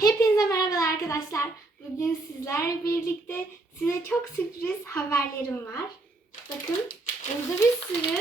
Hepinize merhabalar arkadaşlar. Bugün sizlerle birlikte size çok sürpriz haberlerim var. Bakın burada bir sürü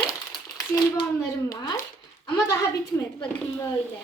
jelibonlarım var. Ama daha bitmedi. Bakın böyle.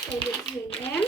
Şöyle dizelim.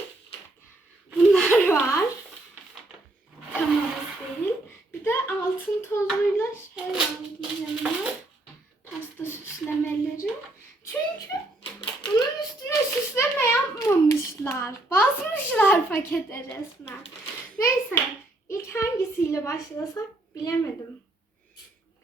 Bunlar var. Kamerası değil. Bir de altın tozuyla şey aldım yanıma. Pasta süslemeleri. Çünkü bunun üstüne süsleme yapmamışlar. Basmışlar pakete resmen. Neyse ilk hangisiyle başlasak bilemedim.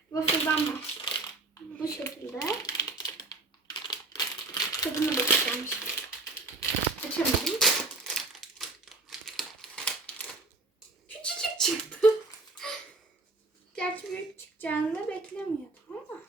Waffle'dan başlayalım. Bu şekilde. Tadına bakacağım şimdi. Açamadım. Küçücük çıktı. Gerçi büyük çıkacağını da beklemiyordum ama.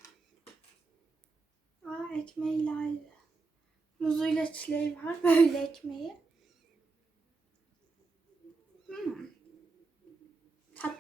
Aa ekmeğiyle ayrı. Muzuyla çileği var. Böyle ekmeği. Hmm.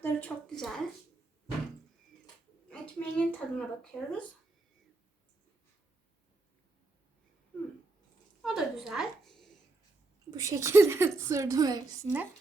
Tatları çok güzel. Ekmeğinin tadına bakıyoruz. Hmm. O da güzel. Bu şekilde sürdüm hepsine.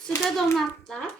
Sıra donatta.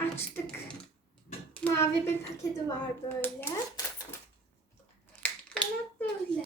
Açtık. Mavi bir paketi var böyle. Donat böyle.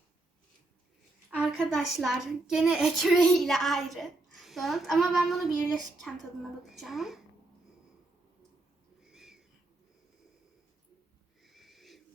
Arkadaşlar gene ekmeğiyle ayrı donat ama ben bunu birleşirken tadına bakacağım.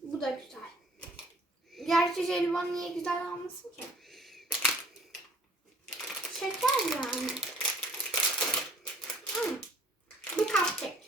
Bu da güzel. Gerçi jelibon niye güzel olmasın ki? Şeker yani. Hmm. Bir cupcake.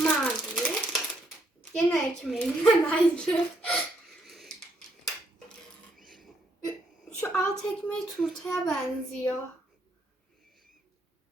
Mavi. Yine ekmeğinden ayrı. Şu alt ekmeği turtaya benziyor.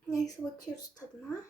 Neyse bakıyoruz tadına.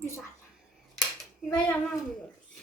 Güzel. Ve yanamıyoruz.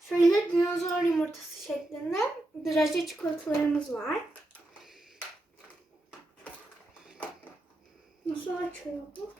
Şöyle dinozor yumurtası şeklinde draje çikolatalarımız var. Nasıl açıyor bu?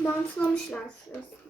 Bantlamışlar şurasını.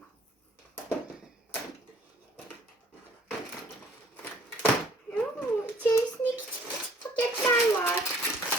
Hmm, içerisinde küçük küçük paketler var.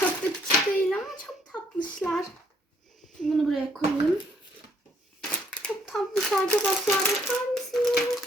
Çok da küçük değil ama çok tatlışlar. Bunu buraya koyayım. Çok tatlış arkadaşlar. Bakar mısınız?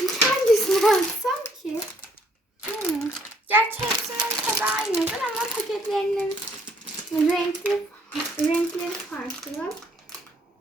İlk hangisini açsam ki? Hmm. Gerçi hepsinin tadı aynıdır ama paketlerinin renkli renkleri farklı.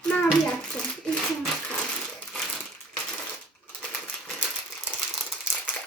Mavi yapacağım. İlk ona kaldık.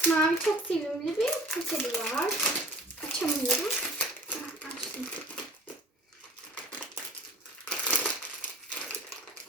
Mavi çok sevimli bir paketi var. Açamıyorum. Ah, Açtım.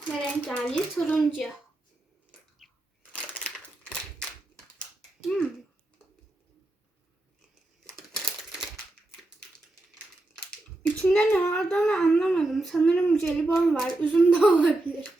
Ne renk geldi? Turuncu. Hmm. İçinde ne olduğunu anlamadım. Sanırım jelibon var. Üzüm de olabilir.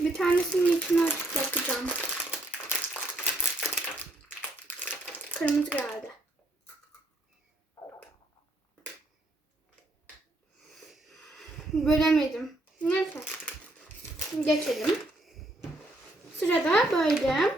Bir tanesinin içine açıp bakacağım. Kırmızı geldi. Bölemedim. Neyse. Geçelim. Sırada böyle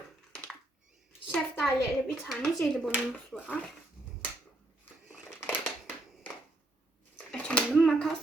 şeftaliyle bir tane jelibonumuz var. Açamadım makas.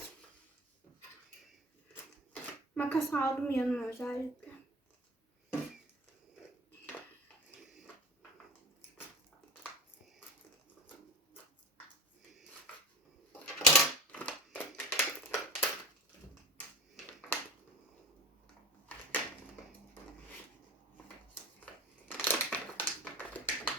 Makas aldım yanıma özellikle.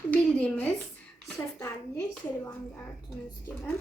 Bildiğimiz şeftali şerivan gördüğünüz gibi.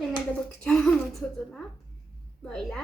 Yine de bakacağım ama tadına. Böyle.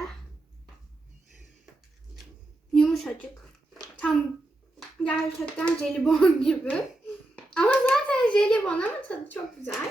Yumuşacık. Tam gerçekten jelibon gibi. Ama zaten jelibon ama tadı çok güzel.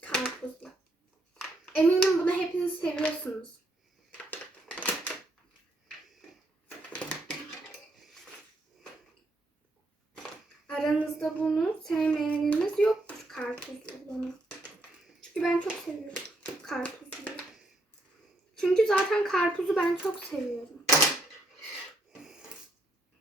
Karpuzlu. Eminim bunu hepiniz seviyorsunuz. aranızda bunu sevmeyeniniz yoktur karpuzlu olanı. Çünkü ben çok seviyorum karpuzluyu. Çünkü zaten karpuzu ben çok seviyorum.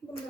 Bunu da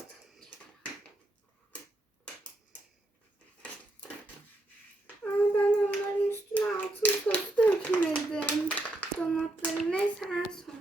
Aa, ben onların üstüne altın sos dökmedim. Donatları neyse en son.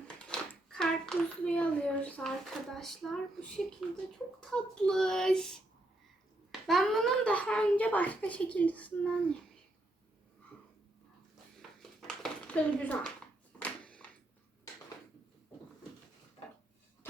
Karpuzluyu alıyoruz arkadaşlar. Bu şekilde çok tatlış. Ben bunun daha önce başka şekillisinden yemiştim. Şöyle güzel.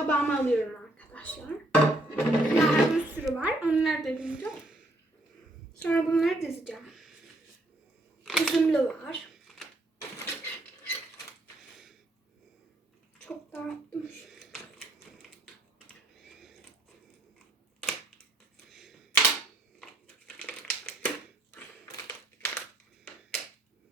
Tabağıma alıyorum arkadaşlar. Daha bir sürü var. Onları da bileceğim. Sonra bunları dizeceğim. Üzümlü var. Çok dağıttım. Açamıyorum.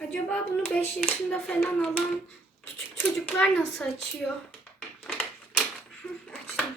Acaba bunu 5 yaşında falan alan küçük çocuklar nasıl açıyor? Hı, Açtım.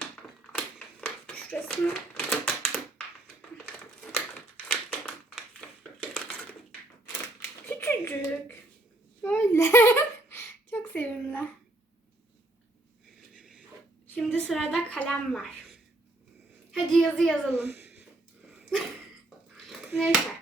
Şurasını Küçücük. Böyle. Çok sevimli. Şimdi sırada kalem var. Hadi yazı yazalım. Neyse.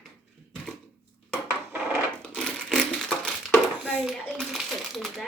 Böyle ilginç şekilde.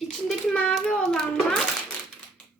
İçindeki mavi olanlar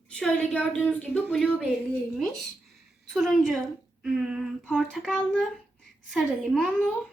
şöyle gördüğünüz gibi blueberry'ymiş. Turuncu hmm, portakallı, sarı limonlu,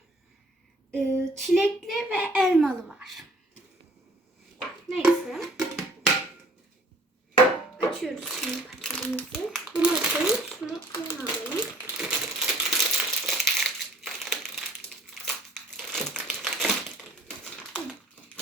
e, çilekli ve elmalı var. Neyse. Açıyoruz şimdi paketimizi. Bunu açalım. Şunu bunu alalım.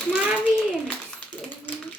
Mavi yemek istiyorum.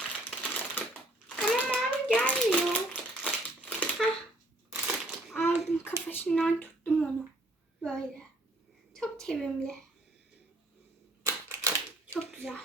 Ama mavi gelmiyor. Hah. Aldım kafasından tuttum onu. Böyle. Çok sevimli. Çok güzel.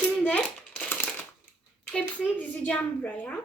Şimdi hepsini dizeceğim buraya.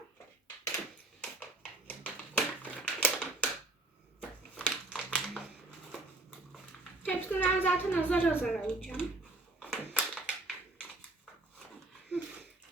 Hepsinden zaten azar azar alacağım.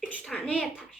Üç tane yeter.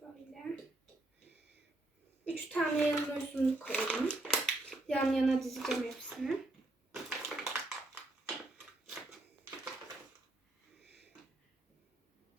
Böyle. Üç tane yanına üstünü koyalım. Yan yana dizeceğim hepsini.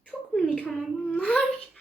Çok minik ama bunlar.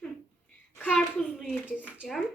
Hı. Karpuzluyu dizeceğim.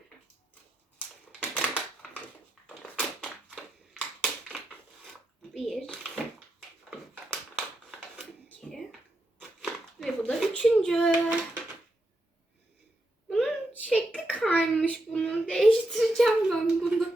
Bir. iki, Ve bu da üçüncü. Bunun şekli kaymış bunun. Değiştireceğim ben bunu.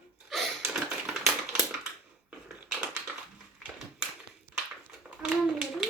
Alamıyorum.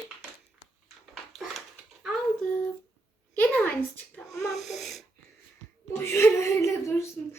Aldım. Gene aynısı çıktı. Aman boş. Boş dursun.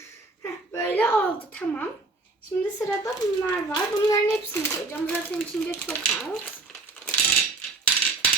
Böyle oldu tamam. Şimdi sırada bunlar var. Bunların hepsini koyacağım. Zaten içinde çok az.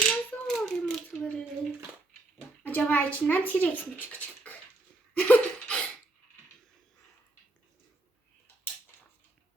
Biraz daha var yumurtaları. Acaba içinden T-Rex mi çıkacak?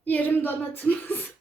Yarım donatımız.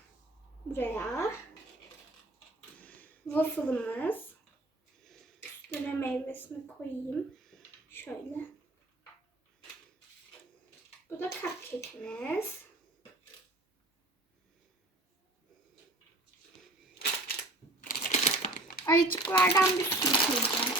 Buraya. Waffle'ımız. Üstüne meyvesini koyayım. Şöyle. Bu cupcake'imiz. Ayıcıklardan bir sürü koyacağım.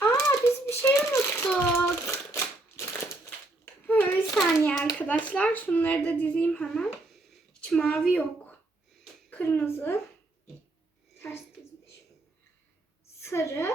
Aa biz bir şey unuttuk. Bir saniye arkadaşlar. Şunları da dizeyim hemen. Hiç mavi yok. Kırmızı. Ters dizmişim. Sarı.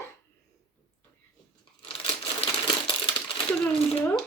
Turuncu.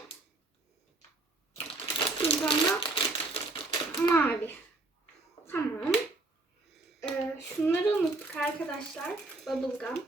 Şuradan da mavi. Tamam. Ee, şunları unuttuk arkadaşlar. Bubblegum.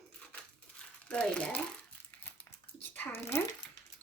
Böyle. iki tane.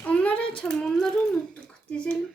Onları açalım. Onları unuttuk. Dizelim.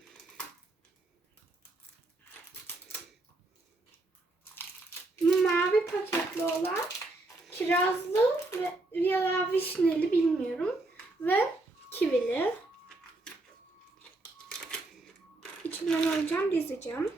Mavi paketli olan kirazlı ve ya vişneli bilmiyorum. Ve kivili. İçinden alacağım, dizeceğim.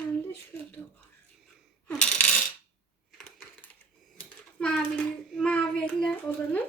Ben de şurada var. Heh. Mavi, olanın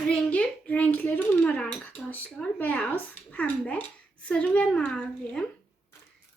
rengi, renkleri bunlar arkadaşlar. Beyaz, pembe, sarı ve mavi.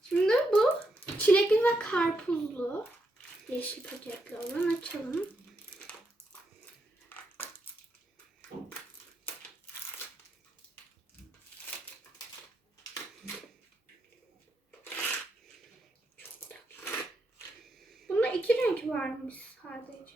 Şimdi bu çilekli ve karpuzlu yeşil paketli olan açalım. Bunda iki renk varmış sadece.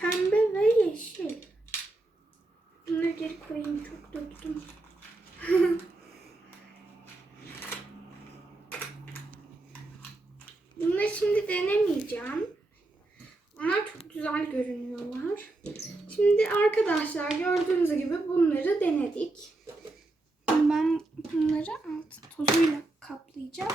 Pembe ve yeşil. Bunları geri koyayım çok döktüm. Bunları şimdi denemeyeceğim. Onlar çok güzel görünüyorlar. Şimdi arkadaşlar gördüğünüz gibi bunları denedik. Ben bunları alt tozuyla kaplayacağım.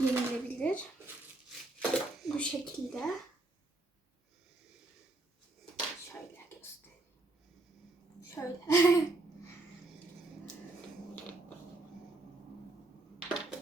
Yenilebilir. Bu şekilde. Şöyle göstereyim. Şöyle.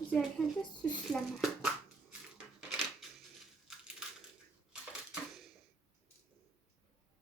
Üzerine de süsleme.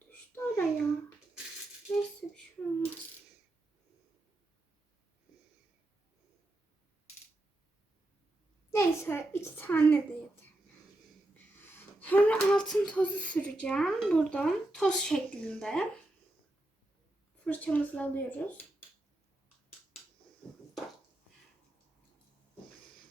Düştü oraya. Neyse bir şey olmaz. Neyse iki tane de yeter. Sonra altın tozu süreceğim. Buradan toz şeklinde. Fırçamızla alıyoruz.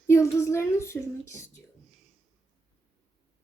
Yıldızlarını sürmek istiyorum.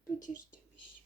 Becerilemiş.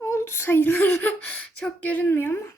Oldu sayılır. Çok görünmüyor ama.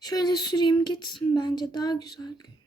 Şöyle süreyim gitsin bence daha güzel görünüyor.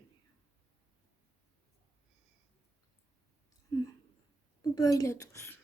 Bu böyle dursun.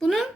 Bunun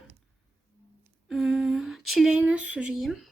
ıı, çileğine süreyim.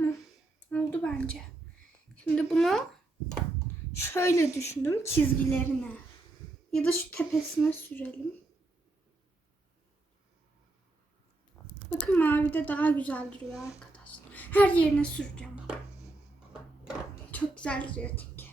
Tamam. Oldu bence. Şimdi bunu şöyle düşündüm çizgilerine. Ya da şu tepesine sürelim. Bakın mavi de daha güzel duruyor arkadaşlar. Her yerine süreceğim. Çok güzel duruyor çünkü.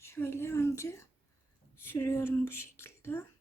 Şöyle önce sürüyorum bu şekilde.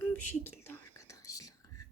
Bakın bu şekilde arkadaşlar.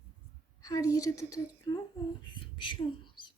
Her yere de döktüm ama olsun bir şey olmaz.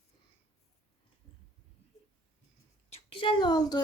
Çok güzel oldu.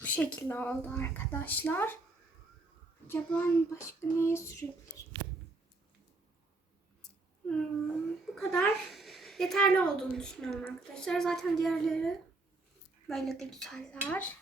Bu şekilde oldu arkadaşlar. Acaba başka neye sürebilirim? Hmm, bu kadar yeterli olduğunu düşünüyorum arkadaşlar. Zaten diğerleri böyle de güzeller.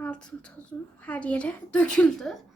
Altın tozu her yere döküldü.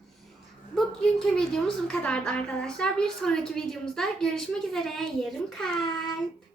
Bugünkü videomuz bu kadardı arkadaşlar. Bir sonraki videomuzda görüşmek üzere. Yarım kalp.